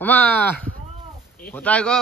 ওমা কোথায় গো?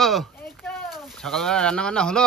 সকালবেলা রান্না বান্না হলো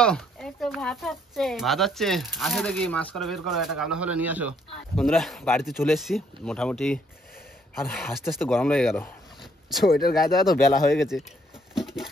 ভাত হচ্ছে। আসো দেখি মাছ করে বের করো একটা গামলা হলে নিয়ে আসো। বন্ধুরা বাড়িতে চলে এসেছি। মোটামুটি আর আস্তে আস্তে গরম লেগে গেল। সোয়েটার গায়ে দেওয়া তো বেলা হয়ে গেছে।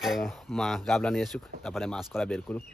তো মা গাবলা নিয়ে আসুক তারপরে মাছ করা বের করুক।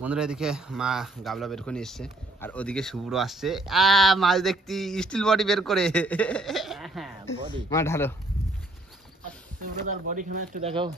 বন্ধুরা এদিকে মা গাবলা বের করে নিয়ে এসছে। আর ওদিকে শুভ্র আসছে। আ মাছ দেখতি স্টিল বডি বের করে। মা ঢালো। সুব্রতার বডি খানা একটু দেখাও।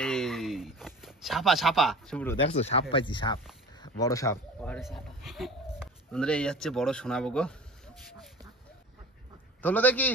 এই সাপা সাপা শুভ্র দেখছ? সাপ পাইছি সাপ বড় সাপ বড় সাপা বন্ধুরা এই হচ্ছে বড় সোনাবগো তোলো দেখি।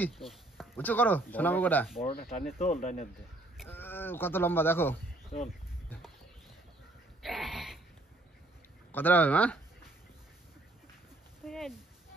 উঁচু করো সোনাবগোটা বড়টা টানে তোল ডাইনের কত লম্বা দেখো। তোল। কতটা হবে মা?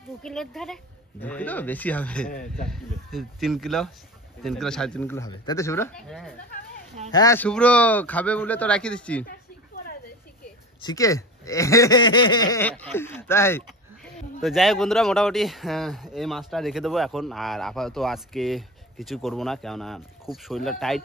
দু কিলোর ধারে দু কিলো বেশি হবে। হ্যাঁ তিন কিলো তিন কিলো সাড়ে তিন কিলো হবে। তাই তো শুভ্র? হ্যাঁ। হ্যাঁ শুভ্র খাবে বলে তো রাখি দিচ্ছি। শিখে? তাই। তো যাই হোক বন্ধুরা মোটামুটি এই মাছটা রেখে দেবো এখন। আর আপাতত আজকে কিছু করব না কেননা খুব শরীরটা টাইট।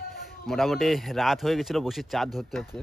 মোটামুটি রাত হয়ে গেছিল বসে চাঁদ ধরতে হচ্ছে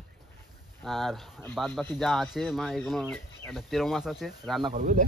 আর বাদ বাকি যা আছে মা এগুলো একটা তেরো মাছ আছে রান্না করব বুঝলে?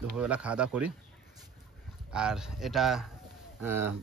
দুপুরবেলা খাওয়া দাওয়া করি। আর এটা আহ,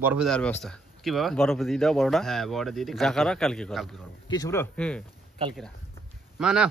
বরফ দেওয়ার ব্যবস্থা। কি বাবা? বরফে দিয়ে দাও বড়টা। হ্যাঁ বড়টা দিয়ে দিই কালকে- কালকে করব। কি শুভ্র? হুম কালকে না মা না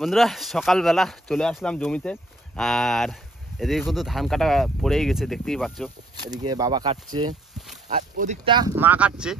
বন্ধুরা সকালবেলা চলে আসলাম জমিতে আর এদিকে কিন্তু ধান কাটা পড়েই গেছে দেখতেই পাচ্ছ। এদিকে বাবা কাটছে আর ওদিকটা মা কাটছে।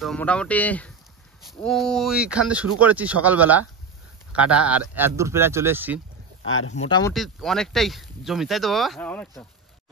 তো মোটামুটি ওইখান থেকে শুরু করেছি সকালবেলা কাটা আর এত দূর প্রায় চলে এসেছি। আর মোটামুটি অনেকটাই জমি তাই তো বাবা? হ্যাঁ অনেকটা।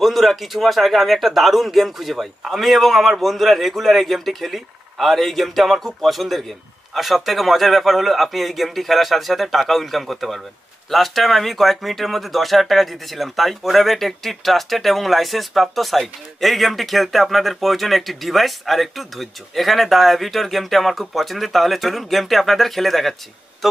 বন্ধুরা কিছু মাস আগে আমি একটা দারুণ গেম খুঁজে পাই। আমি এবং আমার বন্ধুরা রেগুলার এই গেমটি খেলি আর এই গেমটি আমার খুব পছন্দের গেম আর সব থেকে মজার ব্যাপার হলো আপনি এই গেমটি খেলার সাথে সাথে টাকাও ইনকাম করতে পারবেন। লাস্ট টাইম আমি কয়েক মিনিটের মধ্যে দশ হাজার টাকা জিতেছিলাম তাই ওরাবেট একটি ট্রাস্টেড এবং লাইসেন্স প্রাপ্ত সাইট এই গেমটি খেলতে আপনাদের প্রয়োজন একটি ডিভাইস আর একটু ধৈর্য। এখানে দা অ্যাভিটর গেমটি আমার খুব পছন্দের তাহলে চলুন গেমটি আপনাদের খেলে দেখাচ্ছি। তো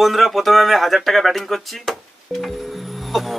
বন্ধুরা প্রথমে আমি হাজার টাকা ব্যাটিং করছি।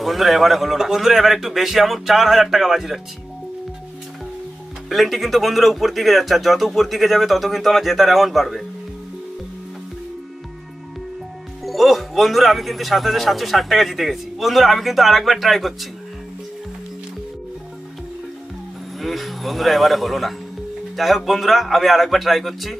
বন্ধুরা, এবারে হলো না। বন্ধুরা, এবার একটু বেশি অ্যামাউন্ট চার হাজার টাকা বাজি রাখছি। প্লেনটি কিন্তু বন্ধুরা উপর দিকে যাচ্ছে, আর যত উপর দিকে যাবে, তত কিন্তু আমার জেতার অ্যামাউন্ট বাড়বে। ওহ, বন্ধুরা, আমি কিন্তু সাত হাজার সাতশো ষাট টাকা জিতে গেছি। বন্ধুরা, আমি কিন্তু আরেকবার ট্রাই করছি। বন্ধুরা, এবারে হলো না। যাই হোক বন্ধুরা, আমি আরেকবার ট্রাই করছি।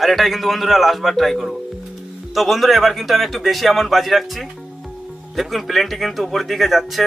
আর এটাই কিন্তু বন্ধুরা লাস্টবার ট্রাই করব। তো বন্ধুরা, এবার কিন্তু আমি একটু বেশি অ্যামাউন্ট বাজি রাখছি। দেখুন প্লেনটি কিন্তু উপর দিকে যাচ্ছে।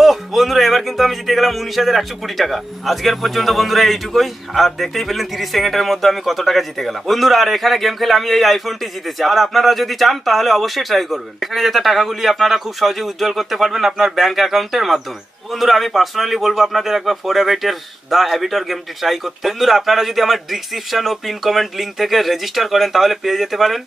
ও বন্ধুরা, এবার কিন্তু আমি জিতে গেলাম উনিশ হাজার একশো কুড়ি টাকা। আজকের পর্যন্ত বন্ধুরা, এইটুকুই। আর দেখতেই পেলেন, তিরিশ সেকেন্ডের মধ্যে আমি কত টাকা জিতে গেলাম। বন্ধুরা, আর এখানে গেম খেলে আমি এই আইফোনটি জিতেছি। আর আপনারা যদি চান, তাহলে অবশ্যই ট্রাই করবেন। এখানে যাতে টাকাগুলি আপনারা খুব সহজে উজ্জ্বল করতে পারবেন আপনার ব্যাঙ্ক অ্যাকাউন্টের মাধ্যমে। বন্ধুরা, আমি পার্সোনালি বলব আপনাদের একবার ফোর হ্যাবিটের দা হ্যাবিটর গেমটি ট্রাই করতে। বন্ধুরা, আপনারা যদি আমার ডিসক্রিপশন ও পিন কমেন্ট লিঙ্ক থেকে রেজিস্টার করেন, তাহলে পেয়ে যেতে পারেন।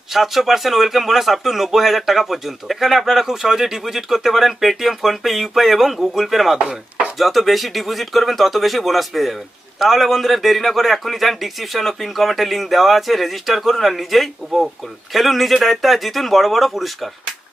সাতশো percent welcome bonus up to নব্বই হাজার টাকা পর্যন্ত। এখানে আপনারা খুব সহজে ডিপোজিট করতে পারেন পেটিএম ফোনপে ইউপিআই এবং গুগল পের মাধ্যমে। যত বেশি ডিপোজিট করবেন, তত বেশি বোনাস পেয়ে যাবেন। তাহলে বন্ধুরা, দেরি না করে এখনই যান ডিসক্রিপশন ও পিন কমেন্টের লিঙ্ক দেওয়া আছে রেজিস্টার করুন আর নিজেই উপভোগ করুন। খেলুন নিজের দায়িত্ব আর জিতুন বড় বড় পুরস্কার।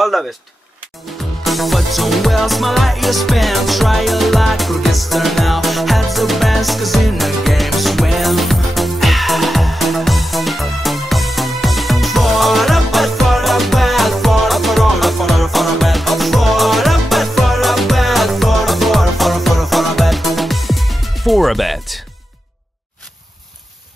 All the best But don't waste my life. you spend Try a lot, go get now? Heads the best, cause in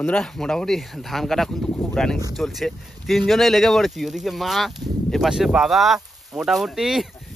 বন্ধুরা মোটামুটি ধান কাটা কিন্তু খুব রানিং চলছে। তিনজনেই লেগে পড়েছি ওদিকে মা এপাশে বাবা মোটামুটি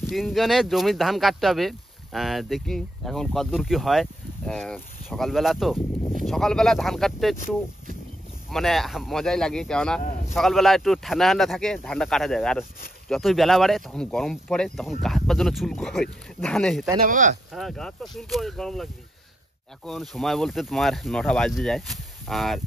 তিনজনে জমির ধান কাটতে হবে। দেখি এখন কতদূর কি হয়। সকালবেলা তো সকালবেলা ধান কাটতে একটু মানে মজাই লাগে কেননা সকালবেলা একটু ঠান্ডা ঠান্ডা থাকে ধানটা কাটা যায়। আর যতই বেলা বাড়ে তখন গরম পড়ে তখন গা হাত পার জন্য চুলকোয় ধানে তাই না বাবা? হ্যাঁ গাছ তো শুনতে গরম লাগবে। এখন সময় বলতে তোমার নটা বাজতে যায়। আর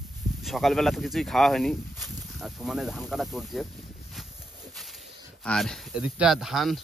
সকালবেলা তো কিছুই খাওয়া হয়নি। আর সমানে ধান কাটা চলছে। আর এদিকটা ধান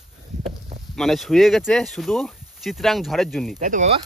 মানে শুয়ে গেছে শুধু চিত্রাং ঝড়ের জন্য তাই তো বাবা?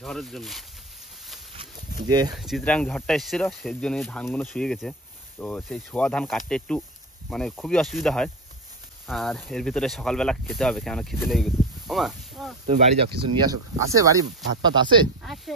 ঝড়ের জন্য। যে চিত্রাং ঝড়টা এসেছিল সেই জন্যই ধানগুলো শুয়ে গেছে। তো সেই শোয়া ধান কাটতে একটু মানে খুবই অসুবিধা হয়। আর এর ভিতরে সকালবেলা খেতে হবে কেন খিদে লেগে গেছে। ওমা। তুমি বাড়ি যাও কিছু নিয়ে আসো। আসে বাড়ি? ভাত পাত আসে আছে।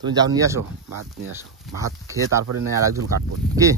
তুমি যাও নিয়ে আসো। ভাত নিয়ে আসো। ভাত খেয়ে তারপরে নয় আর একজন কাটবো। কি?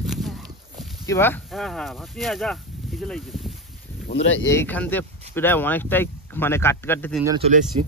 কি বা হ্যাঁ হ্যাঁ বন্ধুরা এইখান থেকে প্রায় অনেকটাই মানে কাটতে কাটতে তিনজনে চলে এসেছি।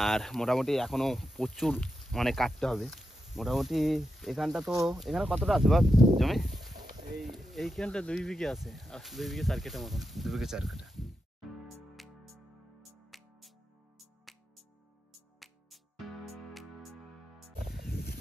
আর মোটামুটি এখনও প্রচুর মানে কাটতে হবে। মোটামুটি এখানটা তো এখানে কতটা আছে বা জমি? এই এইখানটা দুই বিঘে আছে দুই বিঘে চার কেটে মতন। দুই বিঘে চার কাটা।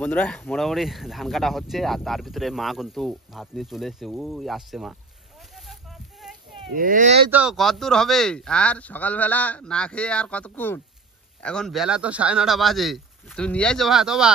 বন্ধুরা মোটামুটি ধান কাটা হচ্ছে আর তার ভিতরে মা কিন্তু ভাত নিয়ে চলে এসছে। ওই আসছে মা। এই তো কত দূর হবে? আর সকালবেলা না খেয়ে আর কতক্ষণ? এখন বেলা তো সাড়ে নটা বাজে। তুমি নিয়ে আইছো ভাত? ও বা।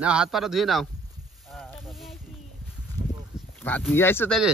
নাও হাত পাটা ধুয়ে নাও। ভাত নিয়ে আইছো তাইলে?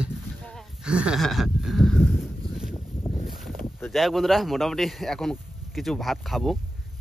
তো যাই হোক বন্ধুরা মোটামুটি এখন কিছু ভাত খাব।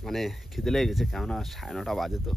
মানে খিদে লেগে গেছে কেননা সাড়ে নটা বাজে তো।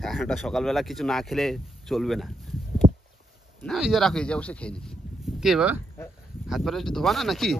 সাড়ে নটা সকালবেলা কিছু না খেলে চলবে না। না এই যে রাখো এই যে বসে খেয়ে নি কে বাবা? হাত পরে একটু ধোবা না নাকি?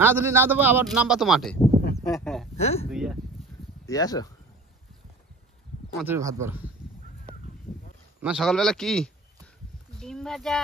না ধুলি না দেবো আবার নাম্বা তো মাঠে। হ্যাঁ? দিয়ে আসো। ও, তুমি ভাত পারো না সকালবেলা কি? ডিম ভাজা।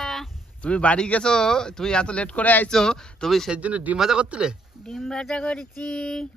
তুমি বাড়ি গেছো তুমি এত লেট করে আইছো তুমি সেই জন্য ডিম ভাজা করছিলে? ডিম ভাজা করেছি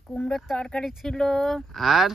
কুমড়োর তরকারি ছিল। আর?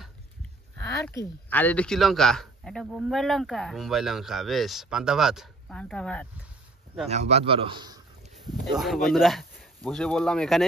আর কি? আর এটা কি লঙ্কা? এটা বোম্বাই লঙ্কা। মুম্বাই লঙ্কা বেশ। পান্তা ভাত? পান্তা ভাত। ভাত তো বন্ধুরা বসে বললাম এখানে।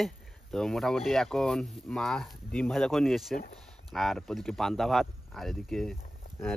তো মোটামুটি এখন মা ডিম ভাজা করে নিয়ে এসছে। আর ওদিকে পান্তা ভাত আর এদিকে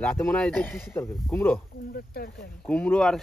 রাতে মনে হয় এটা কিসের তরকারি? কুমড়ো? কুমড়োর তরকারি। কুমড়ো আর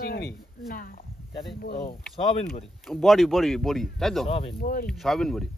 চিংড়ি? না বড়ি। সয়াবিন বড়ি। বড়ি বড়ি বড়ি তাই তো? সয়াবিন বড়ি।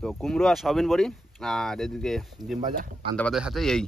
তো কুমড়ো আর সয়াবিন বড়ি। আর এদিকে ডিম ভাজা। পান্তা ভাতের সাথে এই।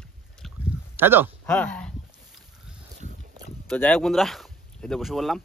তাই তো? হ্যাঁ। তো যাই হোক বন্ধুরা খেতে বসে বললাম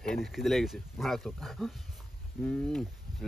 খেয়ে নিস খিদে লেগে গেছে মারাত্মক।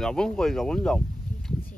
লবণ কই? লবণ দাও। দিচ্ছি।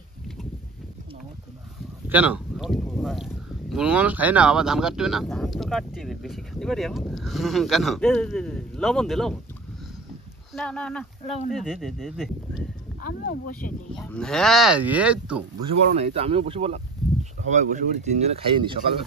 কেন। বুড়ো মানুষ খাই না আবার ধান কাটতে না। ধান তো কাটছি রে, বেশি খেতে পারি এখন। কেন? লবণ দে লবণ। না না না লবণ দে দে দে দে। হ্যাঁ এই তো। বসে পড়ো না এই তো আমিও বসে পড়লাম। সবাই বসে পড়ি তিনজনে খাইয়ে নি সকালবেলা।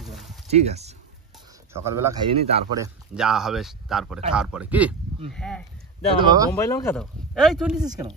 ঠিক আছে। সকালবেলা খাইয়ে নি তারপরে যা হবে তারপরে খাওয়ার পরে কি? হ্যাঁ। বোম্বাই লঙ্কা দাও। এই তুই নিছিস কেন?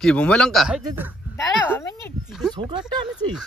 কি বোম্বাই লঙ্কা? এই দে, দে। দাঁড়াও আমি নিচ্ছি। ছোট একটা আনেছিস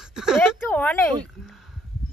এই তো অনেক।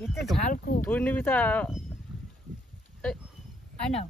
এতে ঝাল খুব। তুই নিবি তা আই নাও।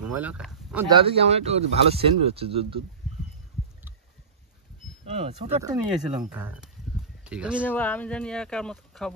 বোম্বাই লঙ্কা? আমার দাদা কি আমার একটু ভালো সেন্ট বেরোচ্ছে দুধ দুধ? ছোট একটা নিয়ে লঙ্কা ঠিক তুমি আছে। নেবা আমি জানি একার মতো খাব।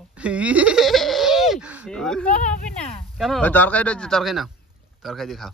অত হবে না। কেন? তরকারি রয়েছে তরকারি না তরকারি দিয়ে খাও।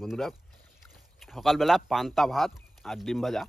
বন্ধুরা সকালবেলা পান্তা ভাত আর ডিম ভাজা।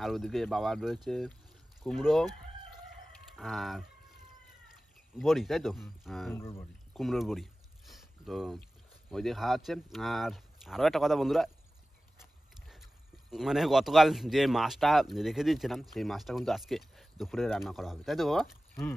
আর ওদিকে বাবার রয়েছে কুমড়ো আর বড়ি তাই তো? কুমড়োর বড়ি। কুমড়োর বড়ি। তো ওই দিয়ে খাওয়া হচ্ছে। আর আরও একটা কথা বন্ধুরা মানে গতকাল যে মাছটা রেখে দিয়েছিলাম সেই মাছটা কিন্তু আজকে দুপুরে রান্না করা হবে। তাই তো বাবা? হুম।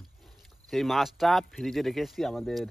সেই মাছটা ফ্রিজে রেখে এসেছি আমাদের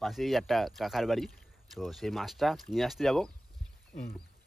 পাশেই একটা কাকার বাড়ি। তো সেই মাছটা নিয়ে আসতে যাব।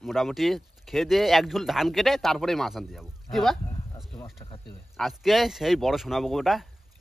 মোটামুটি খেয়ে দিয়ে এক ঝোল ধান কেটে তারপরে মাছ আনতে যাব। কি বা হ্যাঁ, আজকে মাছটা খাতে হবে। আজকে সেই বড় সোনা বগুটা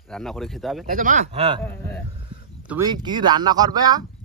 রান্না করে খেতে হবে। তাই তো মা? হ্যাঁ। তুমি কি রান্না করবে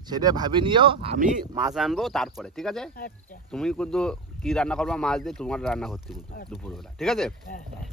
সেটা ভাবি নিও আমি মাছ আনব তারপরে ঠিক আছে? আচ্ছা। তুমি কিন্তু কি রান্না করবা? মাছ দিয়ে তোমার রান্না করতে কিন্তু দুপুরবেলা ঠিক আছে? হ্যাঁ হ্যাঁ।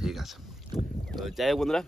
ঠিক আছে। তো যাই হোক বন্ধুরা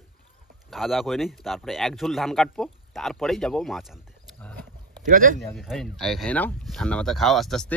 খাওয়া দাওয়া করে নিই তারপরে এক ঝোল ধান কাটবো তারপরেই যাব মাছ আনতে। ঠিক আছে? আগে খেয়ে নাও ঠান্ডা মাথা খাও আস্তে আস্তে।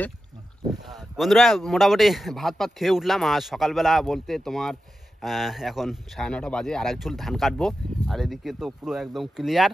বন্ধুরা মোটামুটি ভাত পাত খেয়ে উঠলাম আর সকালবেলা বলতে তোমার আহ, এখন সাড়ে নটা বাজে আর এক ঝোল ধান কাটবো। আর এদিকে তো পুরো একদম ক্লিয়ার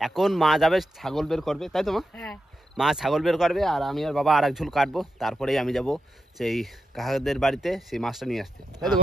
এখন মা যাবে ছাগল বের করবে তাই তো মা? হ্যাঁ। মা ছাগল বের করবে আর আমি আর বাবা আর এক ঝোল কাটবো। তারপরেই আমি যাব সেই কাকাদের বাড়িতে সেই মাছটা নিয়ে আসতে। তাই তো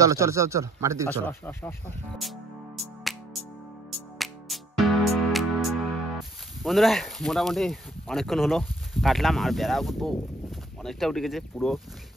চলো চলো চলো চলো মাটির দিকে চলো। বন্ধুরা মোটামুটি অনেকক্ষণ হলো কাটলাম আর বেড়া কিন্তু অনেকটা উঠে গেছে পুরো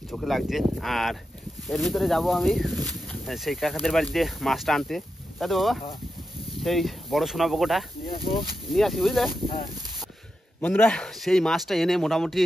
চোখে লাগছে। আর এর ভিতরে যাব আমি সেই কাকাদের বাড়িতে মাছটা আনতে। তাই তো বাবা? সেই বড় সোনা বকোটা। নিয়ে আসো নিয়ে আসি বুঝলে? হ্যাঁ। বন্ধুরা সেই মাছটা এনে মোটামুটি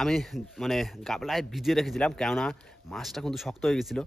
আমি মানে গাবলায় ভিজিয়ে রেখেছিলাম কেননা মাছটা কিন্তু শক্ত হয়ে গেছিল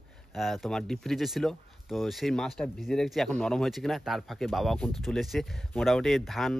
তোমার ডিপ ফ্রিজে ছিল। তো সেই মাছটা ভিজিয়ে রেখেছি এখন নরম হয়েছে কিনা তার ফাঁকে বাবাও কিন্তু চলে এসেছে। মোটামুটি ধান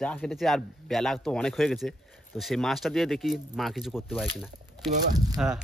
যা কেটেছে আর বেলা তো অনেক হয়ে গেছে। তো সেই মাছটা দিয়ে দেখি মা কিছু করতে পারে কিনা। কি বাবা? হ্যাঁ।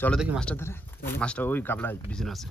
চলো দেখি মাছটা ধরে। মাছটা ওই গাবলায় ভিজানো আছে।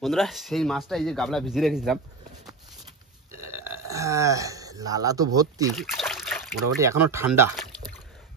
বন্ধুরা সেই মাছটা এই যে গাবলা ভিজিয়ে রেখেছিলাম। আহ, লালা তো ভর্তি। মোটামুটি এখনও ঠান্ডা।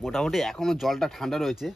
মোটামুটি এখনও জলটা ঠান্ডা রয়েছে।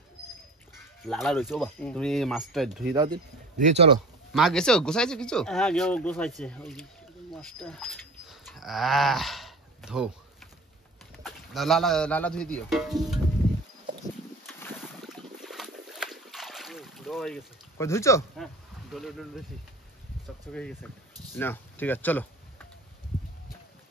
লালা রয়েছে ও বা তুমি মাছটা ধুয়ে দাও ধুয়ে চলো। মা গেছো? গোসাইছে কিছু? হ্যাঁ গেও গোছাইছে। ওই মাছটা। আহ ধো। লালা লালা ধুয়ে দিও। ধুইছো? হ্যাঁ হয়ে না ঠিক আছে চলো।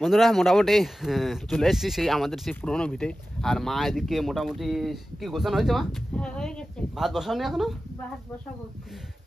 বন্ধুরা মোটামুটি চলে এসেছি সেই আমাদের সেই পুরোনো ভিটে। আর মা এদিকে মোটামুটি কি গোছানো হয়েছে মা? হ্যাঁ ভাত বসানো এখনও?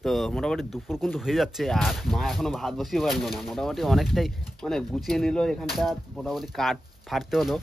তো মোটামুটি দুপুর কিন্তু হয়ে যাচ্ছে আর মা এখনও ভাত বসিয়ে পারল না। মোটামুটি অনেকটাই মানে গুছিয়ে নিল এখানটা মোটামুটি কাঠ ফাটতে হলো।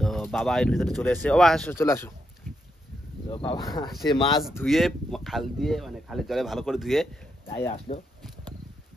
তো বাবা এর ভিতরে চলে এসেছে। ও আসো চলে আসো। তো বাবা সে মাছ ধুয়ে খাল দিয়ে মানে খালের জলে ভালো করে ধুয়ে তাই আসলো।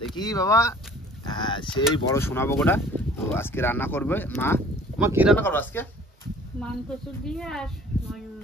দেখি বাবা সেই বড় সোনা বগোটা তো আজকে রান্না করবে মা। মা কি রান্না করব আজকে? দিয়ে আর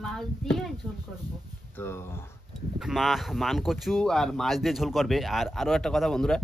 মাছ দিয়ে ঝোল করব। তো মা মান কচু আর মাছ দিয়ে ঝোল করবে। আর আরও একটা কথা বন্ধুরা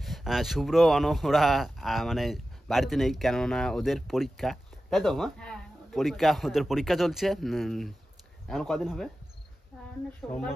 শুভ্র অন ওরা আহ, মানে বাড়িতে নেই কেননা ওদের পরীক্ষা। তাই তো মা? হ্যাঁ পরীক্ষা। ওদের পরীক্ষা চলছে। এখন কদিন হবে? সোমবার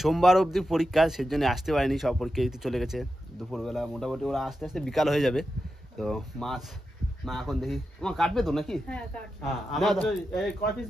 সোমবার অবধি পরীক্ষা সেই জন্য আসতে পারেনি সব পরীক্ষা দিতে চলে গেছে। দুপুরবেলা মোটামুটি ওরা আস্তে আস্তে বিকাল হয়ে যাবে। তো মাছ মা এখন দেখি মা কাটবে তো নাকি? হ্যাঁ হ্যাঁ আমার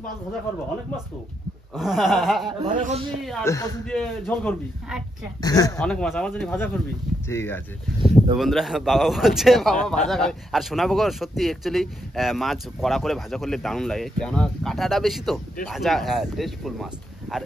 মাছ ভাজা অনেক মাছ তো। ভাজা করবি আর কচু দিয়ে ঝোল করবি? আচ্ছা। অনেক মাছ আমার জন্য ভাজা করবি। ঠিক আছে। তো বন্ধুরা বাবা বলছে বাবা ভাজা খাবে। আর সোনাবগো সত্যি অ্যাকচুয়ালি মাছ কড়া করে ভাজা করলে দারুণ লাগে। কেননা কাঁটাটা বেশি তো? ভাজা। হ্যাঁ টেস্টফুল মাছ। আর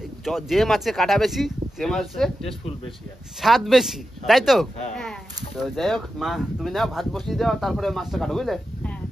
যে মাছে কাটা বেশি সে মাছে টেস্টফুল বেশি আর। স্বাদ বেশি তাই তো? হ্যাঁ। হ্যাঁ। তো যাই হোক মা তুমি নাও ভাত বসিয়ে দাও তারপরে মাছটা কাটো বুঝলে? হ্যাঁ।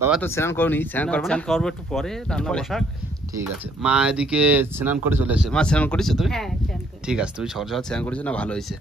বাবা তো স্নান করনি স্নান করবে স্নান করবে একটু পরে রান্না বসাক। ঠিক আছে। মা এদিকে স্নান করে চলে এসে মা স্নান করেছ তুমি? হ্যাঁ ঠিক আছে তুমি সকাল সকাল স্নান করেছ না ভালো হয়েছে?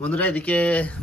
বন্ধুরা এদিকে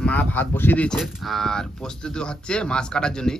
মা ভাত বসিয়ে দিয়েছে আর প্রস্তুতি হচ্ছে মাছ কাটার জন্যই।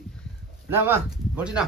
না মা বলছি না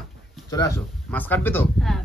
চলে আসো। মাছ কাটবে তো? হ্যাঁ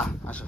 আহ আসো।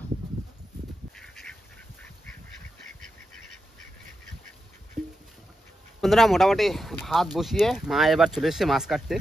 বন্ধুরা মোটামুটি ভাত বসিয়ে মা এবার চলে এসেছে মাছ কাটতে।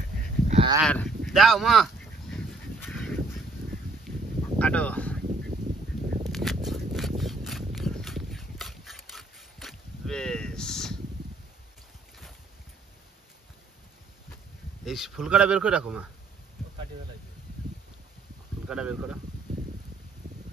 আর দাও মা। কাটো। বেশ। এই ফুলকাটা বের করে রাখো মা। ফুলকাটা বের করো।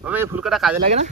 বাবা এই ফুলকাটা কাজে লাগে না?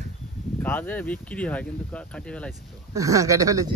কাজে বিক্রি হয় কিন্তু কাটিয়ে ফেলাইছে তো। কেটে ফেলেছি।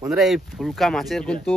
বন্ধুরা এই ফুলকা মাছের কিন্তু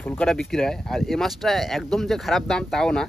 ফুলকাটা বিক্রি হয়। আর এই মাছটা একদম যে খারাপ দাম তাও না।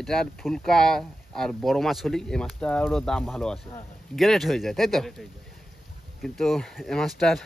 এটার ফুলকা আর বড় মাছ হলেই এই মাছটারও দাম ভালো আছে। হ্যাঁ হ্যাঁ। গ্রেট হয়ে যায় তাই তো। কিন্তু এই মাছটার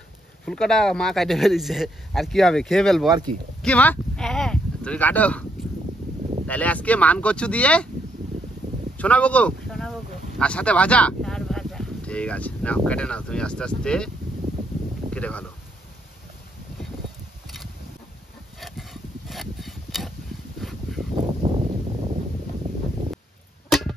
ফুলকাটা মা কাটে ফেলেছে। আর কি হবে খেয়ে ফেলব আর কি। কি মা? তুমি কাটো। তাহলে আজকে মান কচু দিয়ে শোনাবো গো? আর সাথে ভাজা? ঠিক আছে নাও কেটে নাও তুমি আস্তে আস্তে কেটে ভালো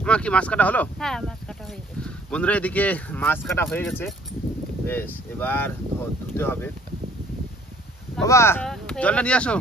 তোমার কি মাছ কাটা হলো? হ্যাঁ মাছ কাটা হয়ে গেছে। বন্ধুরা এদিকে মাছ কাটা হয়ে গেছে। বেশ এবার ধুতে হবে। বাবা জলটা নিয়ে আসো।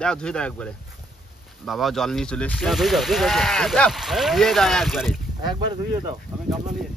দাও ধুয়ে দাও একবারে। বাবাও জল নিয়ে চলে এসছে। না, ধুয়ে দাও, ধুয়ে দাও, একবারে। একবারে ধুয়ে দাও আমি গামলা নিয়ে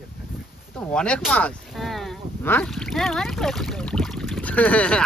তো অনেক মাছ। হ্যাঁ মা? হ্যাঁ অনেক কষ্ট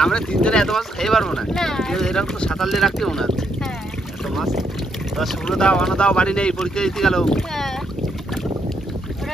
আমরা তিনজনে এত মাছ খেয়ে পারব না। এরকম তো সাঁতার দিয়ে রাখতেও না। হ্যাঁ। এত মাছ। দাও অন্য দাও বাড়ি নেই পরীক্ষা দিতে গেল। হ্যাঁ।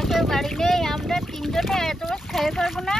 কেউ বাড়ি নেই আমরা তিনজনে এত মাছ খেয়ে পারব না।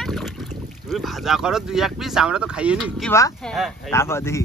তুমি ভাজা করো দুই এক পিস আমরা তো খাইয়ে নি কি ভা? হ্যাঁ। তারপর দেখি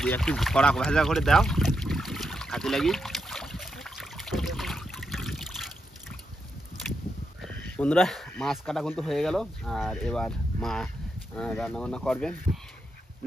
দুই এক পিস কড়া ভাজা করে দাও। হাতে লাগি। বন্ধুরা মাছ কাটা কিন্তু হয়ে গেল আর এবার মা রান্না বান্না করবেন।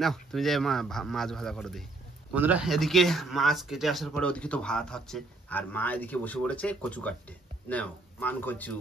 নাও তুমি যে মা মাছ ভাজা করো দেখি বন্ধুরা এদিকে মাছ কেটে আসার পরে ওদিকে তো ভাত হচ্ছে আর মা এদিকে বসে পড়েছে কচু কাটতে। নাও মান কচু।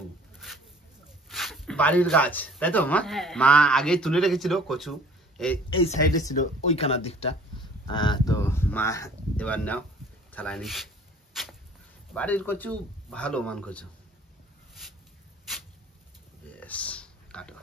বাড়ির গাছ তাই তো মা? হ্যাঁ। মা আগেই তুলে রেখেছিল কচু এই সাইডে ছিল ওইখানার দিকটা। তো মা এবার নাও থালায় নি বাড়ির কচু ভালো মান কচু। কাটো।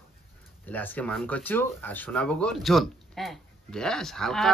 তাহলে আজকে মান কচু আর সোনাবগর ঝোল। হ্যাঁ। বেশ হালকা।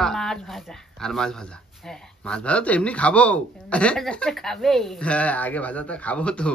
ভাজা। আর মাছ ভাজা। হ্যাঁ। মাছ ভাজা তো এমনি খাবে। হ্যাঁ আগে ভাজাটা খাব তো।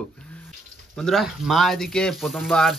বন্ধুরা মা এদিকে প্রথমবার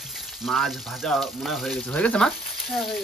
মাছ ভাজা মনে হয়ে গেছে। হয়ে গেছে মা? হ্যাঁ হয়ে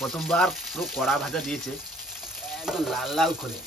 প্রথমবার পুরো কড়া ভাজা দিয়েছে একদম লাল লাল করে।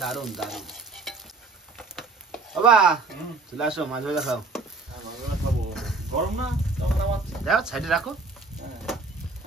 দারুণ দারুণ বাবা চলে আসো মাছ ভাজা খাও। গরম না? যাও সাইডে রাখো।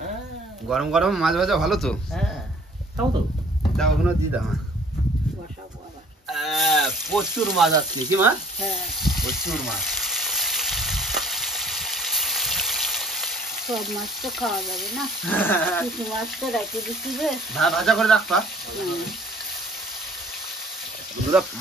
হ্যাঁ। গরম গরম মাছ ভাজা ভালো তো? হ্যাঁ। তাও তো। দাও ওখানে দিয়ে দাও মা বসাবো আবার আহ, প্রচুর মাছ আসছে কি মা হ্যাঁ প্রচুর মাছ সব মাছ তো খাওয়া যাবে না কিছু মাছ তো রেখে দিচ্ছি ভাজা করে রাখবা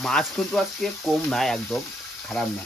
মাছ কিন্তু আজকে কম না একদম খারাপ না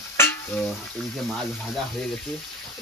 তো এদিকে মাছ ভাজা হয়ে গেছে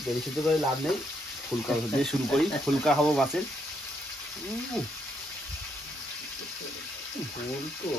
দেরি করে লাভ নেই ফুলকা দিয়ে শুরু করি ফুলকা খাব মাছের ফুলকো।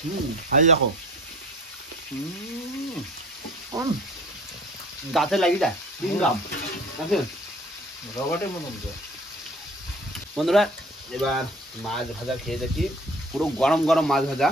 হুম দেখো। উম। দাঁতে লাগি যায় তিন গ্রাম মতন বন্ধুরা এবার মাছ ভাজা খেয়ে দেখি। পুরো গরম গরম মাছ ভাজা।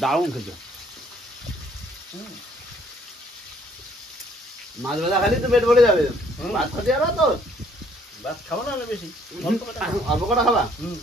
দারুণ খেতে। মাছ ভাজা খালি তো পেট ভরে যাবে। মাছ খাতে যাবে তো? বাস খাব না বেশি। অল্প করে খাবা? হুম।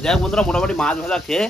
যাই হোক বন্ধুরা মোটামুটি মাছ ভাজা খেয়ে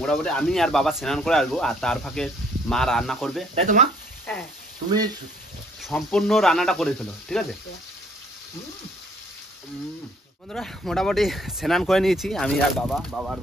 মোটামুটি আমি আর বাবা স্নান করে আসব আর তার ফাঁকে মা রান্না করবে। তাই তো মা? হ্যাঁ। তুমি সম্পূর্ণ রান্নাটা করে ফেলো ঠিক আছে? বন্ধুরা মোটামুটি স্নান করে নিয়েছি। আমি আর বাবা বাবার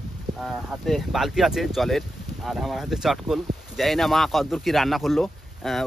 হাতে বালতি আছে জলের আর আমার হাতে চটকল। যাই না মা কদ্দূর কি রান্না করল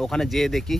ওখানে যেয়ে দেখি।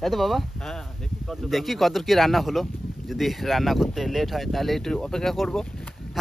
তাই তো বাবা? হ্যাঁ দেখি কত দেখি কদ্দূর কি রান্না হলো। যদি রান্না করতে লেট হয় তাহলে একটু অপেক্ষা করব।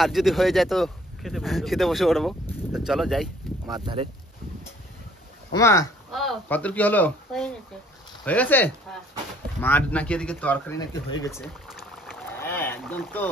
আর যদি হয়ে যায় তো খেতে বসে পড়ব। তো চলো যাই মাছ ধারে। ওমা কদ্দূর কি হলো? হয়ে গেছে। হয়ে গেছে? হ্যাঁ। মাছ নাকি এদিকে তরকারি নাকি হয়ে গেছে? হ্যাঁ একদম তো।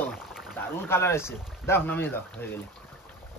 দারুণ কালার এসে দাও নামিয়ে দাও হয়ে গেলে।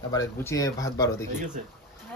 তারপরে গুছিয়ে ভাত বারো দেখি।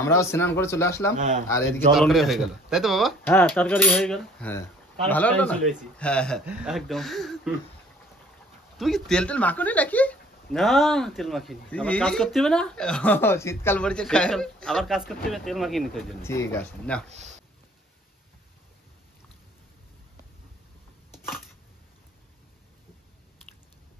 আমরাও স্নান করে চলে আসলাম হ্যাঁ, আর এদিকে তরকারি হয়ে গেল। তাই তো বাবা? হ্যাঁ তরকারি হয়ে গেল। হ্যাঁ। ভালো হলো না? হ্যাঁ হ্যাঁ। একদম। তুমি কি তেল টেল মাখো নি নাকি? না তেল মাখিনি। আবার কাজ করতে হবে না? শীতকাল পড়েছে আবার কাজ করতে হবে তেল মাখিনি তো জন্য ঠিক আছে না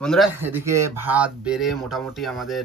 বন্ধুরা এদিকে ভাত বেড়ে মোটামুটি আমাদের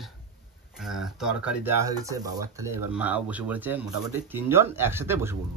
তরকারি দেওয়া হয়ে গেছে। বাবার তাহলে এবার মাও বসে পড়েছে। মোটামুটি তিনজন একসাথে বসে পড়ব।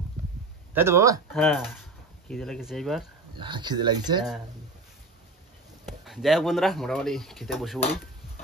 তাই তো বাবা? হ্যাঁ খিদে লেগেছে এইবার। খিদে লাগছে? হ্যাঁ। যাই হোক বন্ধুরা মোটামুটি খেতে বসে পড়ি।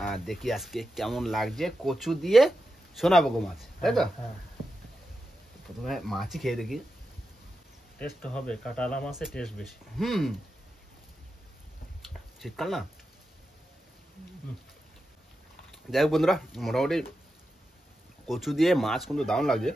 আর দেখি আজকে কেমন লাগছে। কচু দিয়ে সোনাবগো মাছ তাই তো? হ্যাঁ প্রথমে মাছই খেয়ে দেখি। টেস্ট হবে কাটালা মাছে টেস্ট বেশি। হুম। শীতকাল না? যাই হোক বন্ধুরা মোটামুটি কচু দিয়ে মাছ কিন্তু দারুণ লাগছে।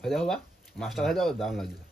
হয়ে যাও বা? মাছটা হয়ে যাও দারুণ লাগছে।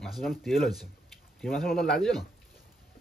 মাছের যেমন তেল হয়েছে। কি মাছের মতন লাগছে না?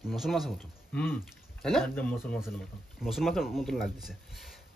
মসুর মাছের মতন? হুম। তাই না? একদম মুসল মাছের মতন। মসুর মাছের মতন লাগতেছে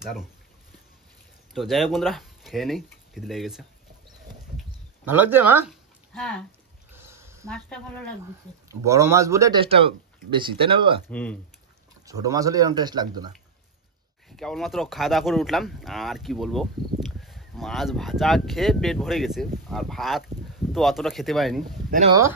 দারুণ। তো যাই হোক বন্ধুরা খেয়ে নেই খিদে লেগে গেছে। ভালো লাগছে মা? হ্যাঁ। মাছটা ভালো লাগছে। বড় মাছ বলে টেস্টটা বেশি তাই না বাবা? হুম। ছোট মাছ হলে এরকম টেস্ট লাগতো না। কেবলমাত্র খাওয়া দাওয়া করে উঠলাম আর কি বলব? মাছ ভাজা খেয়ে পেট ভরে গেছে আর ভাত তো অতটা খেতে পারিনি। তাই না বাবা?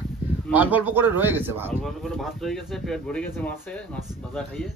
অল্প অল্প করে রয়ে গেছে ভাত অল্প অল্প করে ভাত রয়ে গেছে পেট ভরে গেছে মাছে মাছ ভাজা খাইয়ে।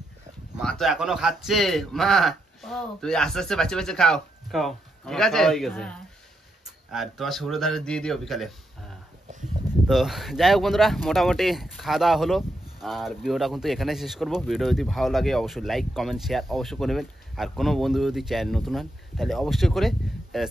মা তো এখনও খাচ্ছে। মা তুই আস্তে আস্তে বাঁচে বাঁচে খাও। খাও। ঠিক আছে? হ্যাঁ। আর তোমার সৌর ধারে দিয়ে দিও বিকালে। হ্যাঁ। তো যাই হোক বন্ধুরা মোটামুটি খাওয়া দাওয়া হলো। আর ভিডিওটা কিন্তু এখানে শেষ করব। ভিডিও যদি ভালো লাগে অবশ্যই লাইক কমেন্ট শেয়ার অবশ্যই করে নেবেন। আর কোনো বন্ধু যদি চ্যানেল নতুন হন তাহলে অবশ্যই করে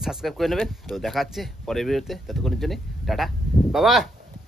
সাবস্ক্রাইব করে নেবেন। তো দেখা হচ্ছে পরের ভিডিওতে ততক্ষণের জন্য টাটা। বাবা!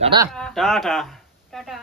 টাটা। টাটা। টাটা।